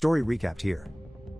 Story recapped here.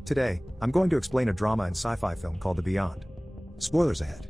Today, I'm going to explain a drama and sci fi film called The Beyond. Spoilers ahead.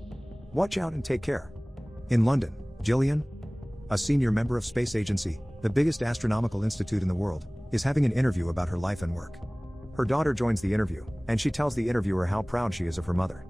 Watch out and take care. In London, Gillian, a senior member of Space Agency, the biggest astronomical institute in the world, is having an interview about her life and work. Her daughter joins the interview, and she tells the interviewer how proud she is of her mother.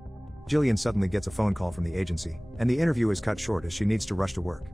Gillian suddenly gets a phone call from the agency, and the interview is cut short as she needs to rush to work.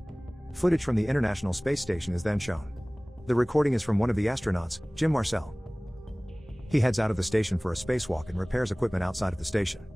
Footage from the International Space Station is then shown. The recording is from one of the astronauts, Jim Marcel. He heads out of the station for a spacewalk and repairs equipment outside of the station.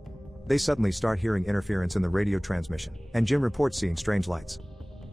They suddenly start hearing interference in the radio transmission, and Jim reports seeing strange lights.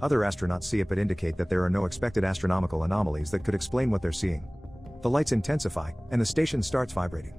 Other astronauts see it but indicate that there are no expected astronomical anomalies that could explain what they're seeing. The lights intensify, and the station starts vibrating.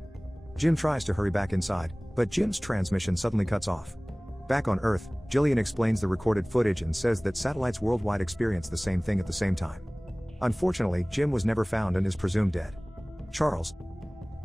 Jim tries to hurry back inside, but Jim's transmission suddenly cuts off. Back on Earth, Gillian explains the recorded footage and says that satellites worldwide experience the same thing at the same time. Unfortunately, Jim was never found and is presumed dead. Charles,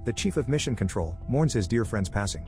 the chief of mission control, mourns his dear friend's passing.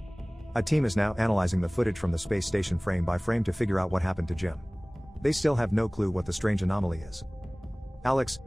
A team is now analyzing the footage from the space station frame by frame to figure out what happened to Jim. They still have no clue what the strange anomaly is. Alex,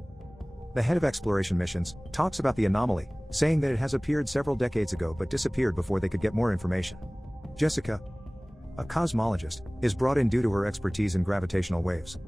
the head of exploration missions, talks about the anomaly, saying that it has appeared several decades ago but disappeared before they could get more information. Jessica, a cosmologist, is brought in due to her expertise in gravitational waves.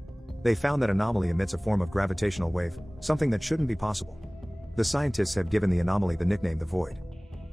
They found that anomaly emits a form of gravitational wave, something that shouldn't be possible. The scientists have given the anomaly the nickname the Void.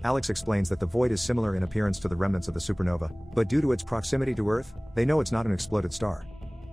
Alex explains that the void is similar in appearance to the remnants of the supernova, but due to its proximity to Earth, they know it's not an exploded star.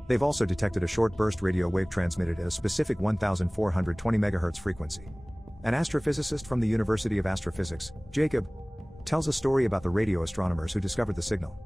They've also detected a short burst radio wave transmitted at a specific 1420 MHz frequency. An astrophysicist from the University of Astrophysics, Jacob, tells a story about the radio astronomers who discovered the signal.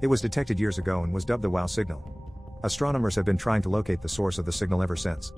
It was detected years ago and was dubbed the WOW signal. Astronomers have been trying to locate the source of the signal ever since.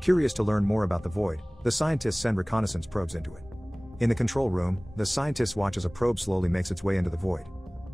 Curious to learn more about the void, the scientists send reconnaissance probes into it. In the control room, the scientists watch as a probe slowly makes its way into the void.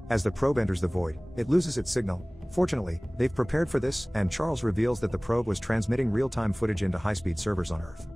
As the probe enters the void, it loses its signal, Fortunately, they've prepared for this, and Charles reveals that the probe was transmitting real time footage into high speed servers on Earth.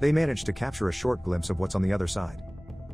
They manage to capture a short glimpse of what's on the other side.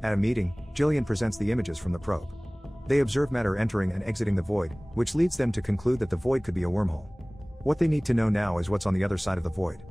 At a meeting, Gillian presents the images from the probe. They observe matter entering and exiting the void, which leads them to conclude that the void could be a wormhole. What they need to know now is what's on the other side of the void.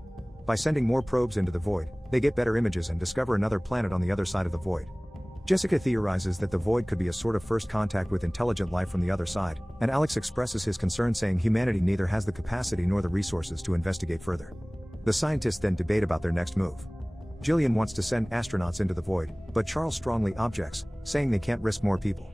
By sending more probes into the void, they get better images and discover another planet on the other side of the void. Jessica theorizes that the void could be a sort of first contact with intelligent life from the other side, and Alex expresses his concern saying humanity neither has the capacity nor the resources to investigate further. The scientists then debate about their next move. Gillian wants to send astronauts into the void, but Charles strongly objects, saying they can't risk more people.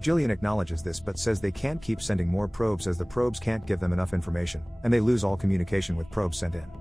Gillian acknowledges this but says they can't keep sending more probes as the probes can't give them enough information, and they lose all communication with probes sent in.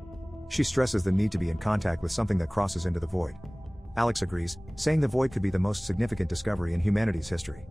She stresses the need to be in contact with something that crosses into the void. Alex agrees, saying the void could be the most significant discovery in humanity's history.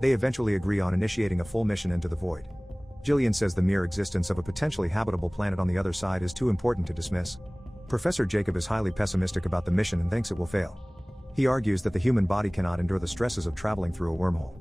They eventually agree on initiating a full mission into the void. Gillian says the mere existence of a potentially habitable planet on the other side is too important to dismiss. Professor Jacob is highly pessimistic about the mission and thinks it will fail. He argues that the human body cannot endure the stresses of traveling through a wormhole.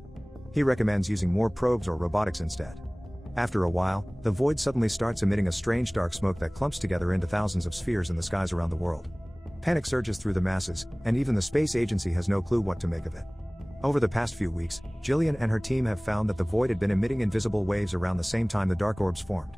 He recommends using more probes or robotics instead. After a while, the void suddenly starts emitting a strange dark smoke that clumps together into thousands of spheres in the skies around the world. Panic surges through the masses, and even the space agency has no clue what to make of it. Over the past few weeks, Gillian and her team have found that the void had been emitting invisible waves around the same time the dark orbs formed.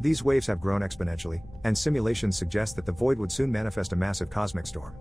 These waves have grown exponentially, and simulations suggest that the void would soon manifest a massive cosmic storm.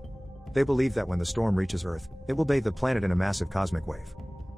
They believe that when the storm reaches Earth, it will bathe the planet in a massive cosmic wave.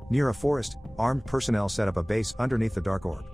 Near a forest, armed personnel set up a base underneath the dark orb.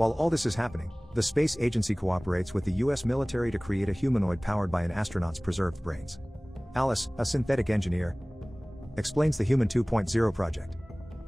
While all this is happening, the space agency cooperates with the US military to create a humanoid powered by an astronaut's preserved brains. Alice, a synthetic engineer, explains the Human 2.0 project.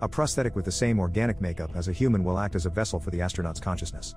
A prosthetic with the same organic makeup as a human will act as a vessel for the astronaut's consciousness.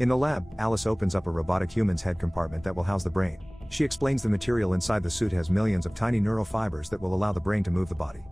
In the lab, Alice opens up a robotic human's head compartment that will house the brain. She explains the material inside the suit has millions of tiny neural fibers that will allow the brain to move the body.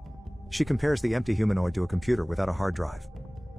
She compares the empty humanoid to a computer without a hard drive.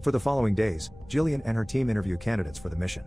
For the following days, Gillian and her team interview candidates for the mission.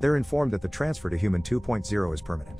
They're informed that the transfer to Human 2.0 is permanent.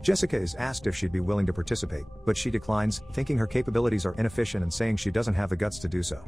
Jessica is asked if she'd be willing to participate, but she declines, thinking her capabilities are inefficient and saying she doesn't have the guts to do so.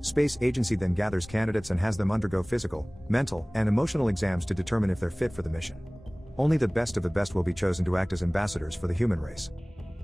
Space Agency then gathers candidates and has them undergo physical, mental, and emotional exams to determine if they're fit for the mission. Only the best of the best will be chosen to act as ambassadors for the human race.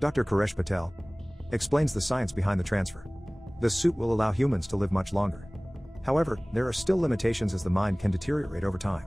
Dr. Koresh Patel explains the science behind the transfer. The suit will allow humans to live much longer. However, there are still limitations as the mind can deteriorate over time.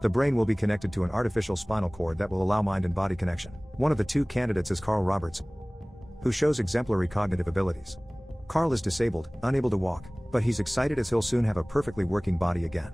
The brain will be connected to an artificial spinal cord that will allow mind and body connection. One of the two candidates is Carl Roberts, who shows exemplary cognitive abilities. Carl is disabled, unable to walk, but he's excited as he'll soon have a perfectly working body again.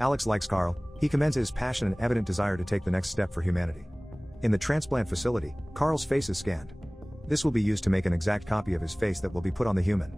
Alex likes Carl, he commends his passion and evident desire to take the next step for humanity. In the transplant facility, Carl's face is scanned. This will be used to make an exact copy of his face that will be put on the human.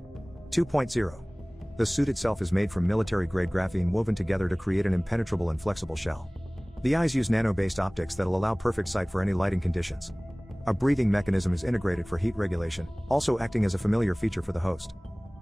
2.0. The suit itself is made from military grade graphene woven together to create an impenetrable and flexible shell. The eyes use nano based optics that'll allow perfect sight for any lighting conditions. A breathing mechanism is integrated for heat regulation, also acting as a familiar feature for the host.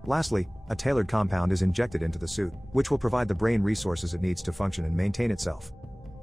Lastly, a tailored compound is injected into the suit, which will provide the brain resources it needs to function and maintain itself.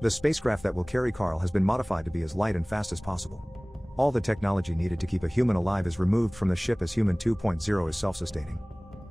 The spacecraft that will carry Carl has been modified to be as light and fast as possible. All the technology needed to keep a human alive is removed from the ship as Human 2.0 is self sustaining.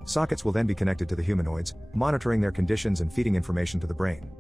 Sockets will then be connected to the humanoids, monitoring their conditions and feeding information to the brain.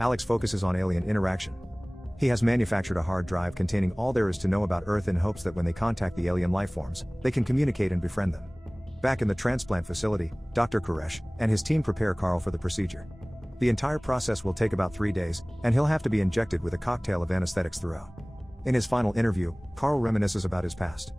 Alex focuses on alien interaction. He has manufactured a hard drive containing all there is to know about Earth in hopes that when they contact the alien lifeforms, they can communicate and befriend them. Back in the transplant facility, Dr. Koresh and his team prepare Carl for the procedure. The entire process will take about three days, and he'll have to be injected with a cocktail of anesthetics throughout. In his final interview, Carl reminisces about his past.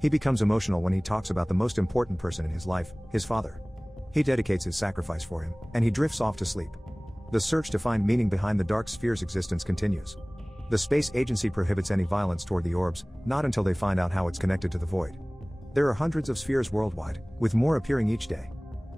He becomes emotional when he talks about the most important person in his life, his father. He dedicates his sacrifice for him, and he drifts off to sleep. The search to find meaning behind the dark sphere's existence continues. The space agency prohibits any violence toward the orbs, not until they find out how it's connected to the void. There are hundreds of spheres worldwide, with more appearing each day.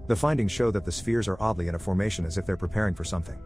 The findings show that the spheres are oddly in a formation as if they're preparing for something.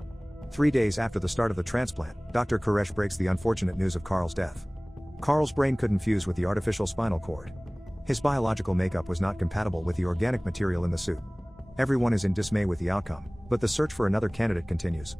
Three days after the start of the transplant, Dr. Koresh breaks the unfortunate news of Carl's death. Carl's brain couldn't fuse with the artificial spinal cord. His biological makeup was not compatible with the organic material in the suit. Everyone is in dismay with the outcome, but the search for another candidate continues.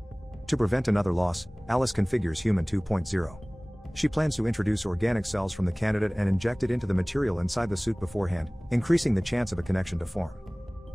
To prevent another loss, Alice configures Human 2.0. She plans to introduce organic cells from the candidate and inject it into the material inside the suit beforehand, increasing the chance of a connection to form.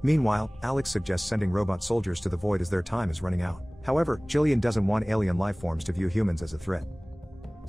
Meanwhile, Alex suggests sending robot soldiers to the void as their time is running out. However, Gillian doesn't want alien life forms to view humans as a threat.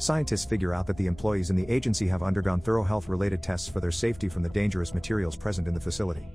Scientists figure out that the employees in the agency have undergone thorough health related tests for their safety from the dangerous materials present in the facility.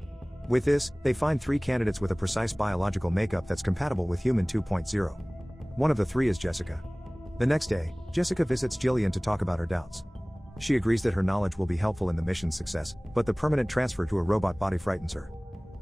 With this, they find three candidates with a precise biological makeup that's compatible with Human 2.0. One of the three is Jessica. The next day, Jessica visits Gillian to talk about her doubts. She agrees that her knowledge will be helpful in the mission's success, but the permanent transfer to a robot body frightens her.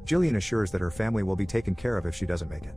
Gillian assures that her family will be taken care of if she doesn't make it.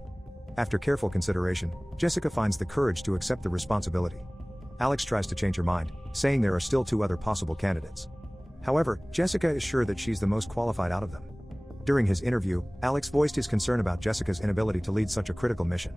After careful consideration, Jessica finds the courage to accept the responsibility. Alex tries to change her mind, saying there are still two other possible candidates. However, Jessica is sure that she's the most qualified out of them. During his interview, Alex voiced his concern about Jessica's inability to lead such a critical mission.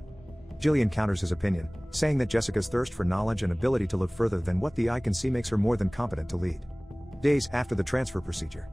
Gillian counters his opinion, saying that Jessica's thirst for knowledge and ability to look further than what the eye can see makes her more than competent to lead. Days after the transfer procedure,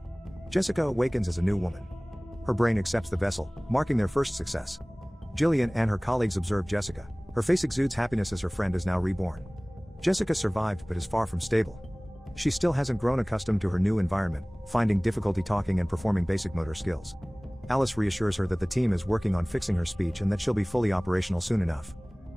Jessica awakens as a new woman. Her brain accepts the vessel, marking their first success. Gillian and her colleagues observe Jessica. Her face exudes happiness as her friend is now reborn. Jessica survived but is far from stable. She still hasn't grown accustomed to her new environment, finding difficulty talking and performing basic motor skills. Alice reassures her that the team is working on fixing her speech and that she'll be fully operational soon enough.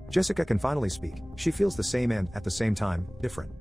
Jessica can finally speak, she feels the same and, at the same time, different.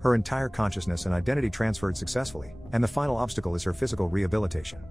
Her entire consciousness and identity transferred successfully, and the final obstacle is her physical rehabilitation.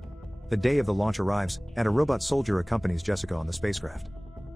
The day of the launch arrives, and a robot soldier accompanies Jessica on the spacecraft.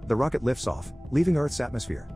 The rocket lifts off, leaving Earth's atmosphere.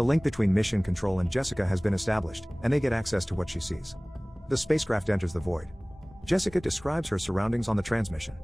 The link between Mission Control and Jessica has been established, and they get access to what she sees. The spacecraft enters the void. Jessica describes her surroundings on the transmission.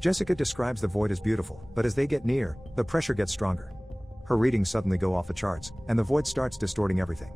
Jessica describes the void as beautiful, but as they get near, the pressure gets stronger. Her readings suddenly go off the charts, and the void starts distorting everything.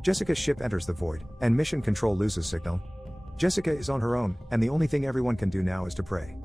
Jessica's ship enters the void, and mission control loses signal. Jessica is on her own, and the only thing everyone can do now is to pray.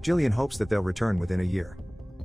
Gillian hopes that they'll return within a year.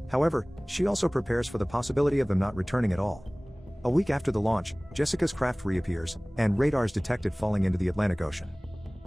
However, she also prepares for the possibility of them not returning at all. A week after the launch, Jessica's craft reappears, and radars detect it falling into the Atlantic Ocean.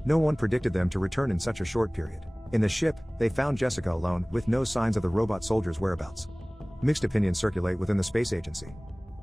No one predicted them to return in such a short period. In the ship, they found Jessica alone, with no signs of the robot soldiers' whereabouts. Mixed opinions circulate within the space agency.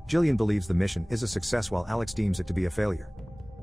Gillian believes the mission is a success while Alex deems it to be a failure.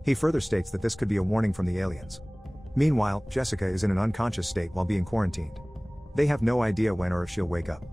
He further states that this could be a warning from the aliens. Meanwhile, Jessica is in an unconscious state while being quarantined. They have no idea when or if she'll wake up.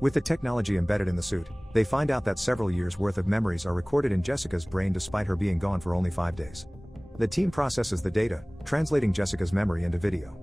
With the technology embedded in the suit, they find out that several years' worth of memories are recorded in Jessica's brain despite her being gone for only five days. The team processes the data, translating Jessica's memory into video.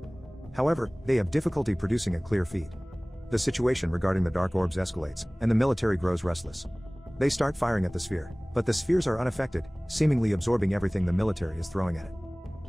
However, they have difficulty producing a clear feed. The situation regarding the dark orbs escalates, and the military grows restless. They start firing at the sphere, but the spheres are unaffected, seemingly absorbing everything the military is throwing at it.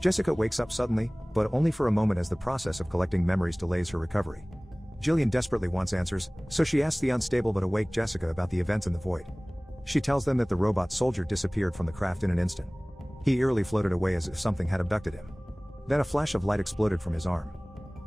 Jessica wakes up suddenly, but only for a moment as the process of collecting memories delays her recovery. Gillian desperately wants answers, so she asks the unstable but awake Jessica about the events in the void. She tells them that the robot soldier disappeared from the craft in an instant. He eerily floated away as if something had abducted him. Then a flash of light exploded from his arm.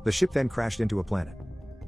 The ship then crashed into a planet.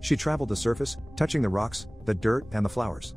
She traveled the surface, touching the rocks, the dirt, and the flowers.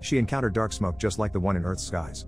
She encountered dark smoke just like the one in Earth's skies.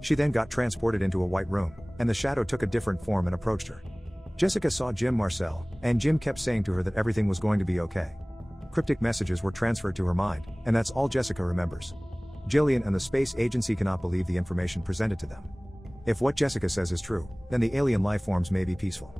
She then got transported into a white room, and the shadow took a different form and approached her. Jessica saw Jim Marcel, and Jim kept saying to her that everything was going to be okay. Cryptic messages were transferred to her mind, and that's all Jessica remembers. Gillian and the space agency cannot believe the information presented to them. If what Jessica says is true, then the alien life forms may be peaceful.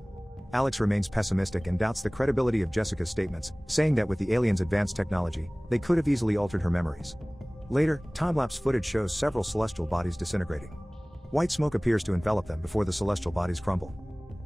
Alex remains pessimistic and doubts the credibility of Jessica's statements, saying that with the aliens' advanced technology, they could have easily altered her memories. Later, time-lapse footage shows several celestial bodies disintegrating. White smoke appears to envelop them before the celestial bodies crumble.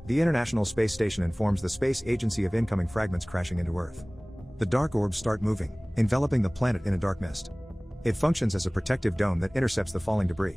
The International Space Station informs the space agency of incoming fragments crashing into Earth. The dark orbs start moving, enveloping the planet in a dark mist. It functions as a protective dome that intercepts the falling debris.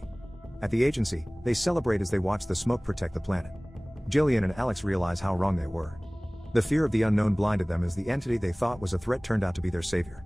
At the agency, they celebrate as they watch the smoke protect the planet. Gillian and Alex realize how wrong they were. The fear of the unknown blinded them as the entity they thought was a threat turned out to be their savior.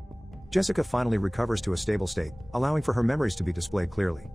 Jessica finally recovers to a stable state, allowing for her memories to be displayed clearly.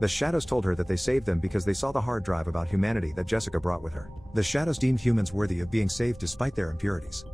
The Shadows told her that they saved them because they saw the hard drive about humanity that Jessica brought with her. The Shadows deemed humans worthy of being saved despite their impurities.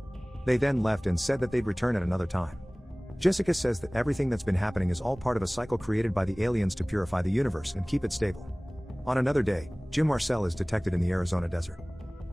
They then left and said that they'd return at another time. Jessica says that everything that's been happening is all part of a cycle created by the aliens to purify the universe and keep it stable. On another day, Jim Marcel is detected in the Arizona desert.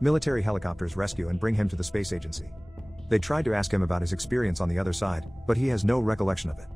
Military helicopters rescue and bring him to the space agency. They tried to ask him about his experience on the other side, but he has no recollection of it.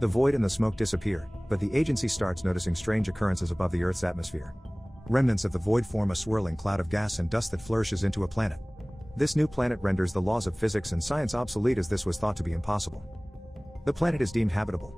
The void and the smoke disappear, but the agency starts noticing strange occurrences above the Earth's atmosphere. Remnants of the void form a swirling cloud of gas and dust that flourishes into a planet. This new planet renders the laws of physics and science obsolete as this was thought to be impossible. The planet is deemed habitable.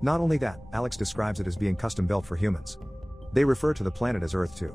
Not only that, Alex describes it as being custom built for humans. They refer to the planet as Earth 2.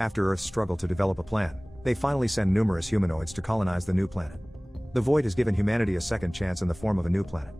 After Earth's struggle to develop a plan, they finally send numerous humanoids to colonize the new planet. The Void has given humanity a second chance in the form of a new planet.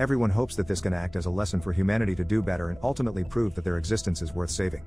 Everyone hopes that this can act as a lesson for humanity to do better and ultimately prove that their existence is worth saving.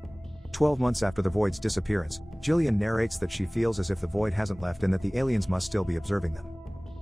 12 months after the Void's disappearance, Gillian narrates that she feels as if the Void hasn't left and that the aliens must still be observing them.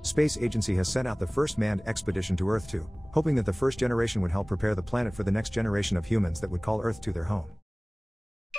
Space Agency has sent out the first manned expedition to Earth 2, hoping that the first generation would help prepare the planet for the next generation of humans that would call Earth to their home.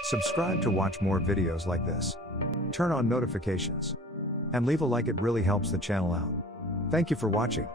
Subscribe to watch more videos like this. Turn on notifications. And leave a like it really helps the channel out. Thank you for watching.